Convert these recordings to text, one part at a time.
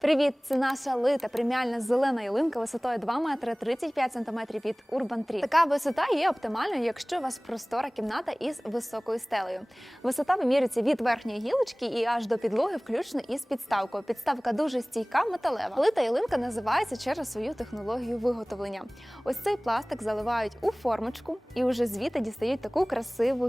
Привіт! Це наша лита преміальна зелена ялинка висотою 2 метри 35 сантиметрів від Urban Tree. Така висота є оптимальною, якщо у вас простора кімната із високою стелею. Висота вимірюється від верхньої гілочки і аж до підлоги, включно із підставкою. Підставка дуже стійка, металева. Лита ялинка називається через свою технологію виготовлення. Ось цей пластик заливають у формочку і уже звідти дістають таку красиву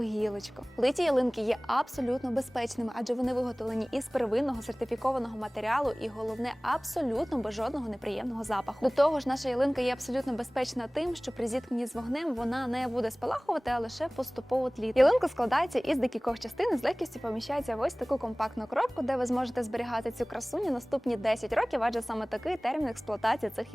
гілочку. Литі ялинки є абсолютно безпечними, адже вони виготовлені із первинного сертифікованого матеріалу і головне абсолютно без жодного неприємного запаху. До того ж, наша ялинка є абсолютно безпечна тим, що при зіткненні з вогнем вона не буде спалахувати, а лише поступово тліти. Ялинка складається із декількох частин з легкістю поміщається в ось таку компактну коробку, де ви зможете зберігати цю красуню наступні 10 років, адже саме такий термін експлуатації цих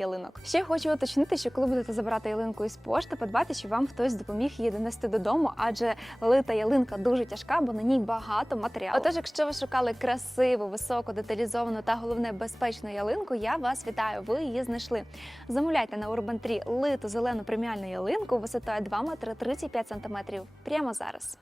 ялинок. Ще хочу уточнити, що коли будете забирати ялинку із пошти, подбайте, щоб вам хтось допоміг її донести додому, адже лита ялинка дуже тяжка, бо на ній багато матеріалу. Отож, якщо ви шукали красиву, високо деталізовану та головне безпечну ялинку, я вас вітаю. Ви її знайшли. Замовляйте на Urban 3 литу зелену преміальну ялинку висотою 2 метри 35 сантиметрів прямо зараз.